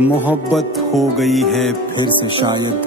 मोहब्बत हो गई है फिर से शायद।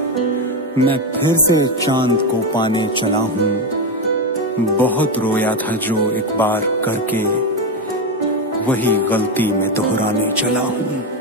मैं फिर से चाँद को पाने चला हूँ। बहुत रोया था जो एक बार करके। वही गलती में दोहराने चला हूँ।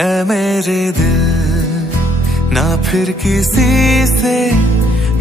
ए मेरे दिल, ना फिर किसी से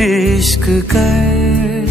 इश्क कर।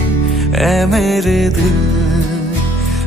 ए मेरे दिल,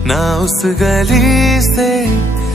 ना उस गली से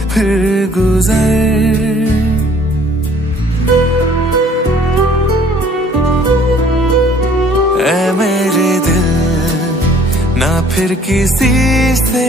फिर गुजर। ए मेरे दिल, ना फिर किसी से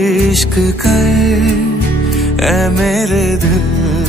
इश्क कर। ए मेरे दिल।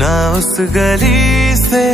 ना उस गली से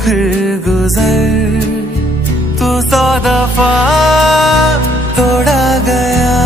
फिर गुजर। तू सौ दफ़ा तोड़ा गया,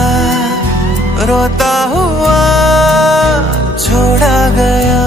रोता हुआ छोड़ा गया।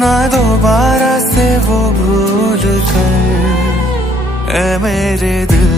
ना दोबारा से वो भूल कर ए मेरे दिल।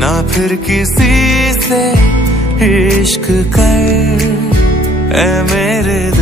ना फिर किसी से इश्क कर ए मेरे दिल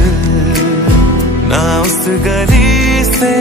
उस गली से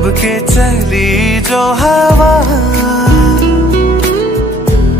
अब के चली जो हवा?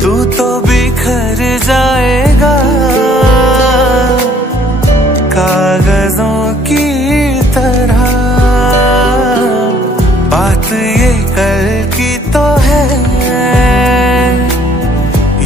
तू तो बिखर जाएगा। कागजों की तरह। बात ये कल की तो है।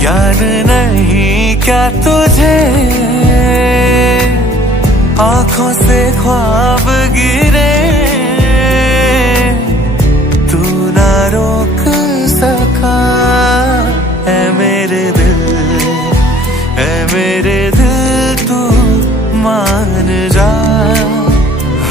याद नहीं क्या तुझे? आँखों से ख्वाब गिरे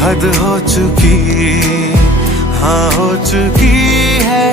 हद हो चुकी हाँ हो चुकी है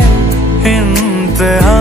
इंतहा।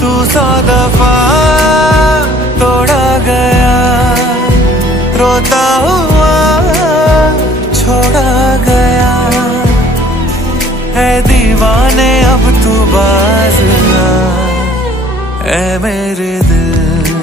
तू सौ दफ़ा तोड़ा गया। रोता हुआ, छोड़ा गया। है दीवाने, अब तू बाज ऐ मेरे दिल,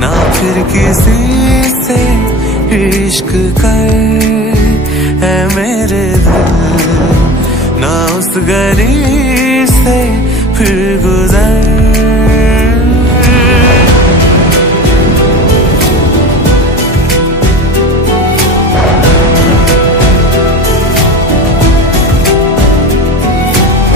ना फिर किसी से इश्क कर है मेरे दिल। ना उस गली से फिर गुजर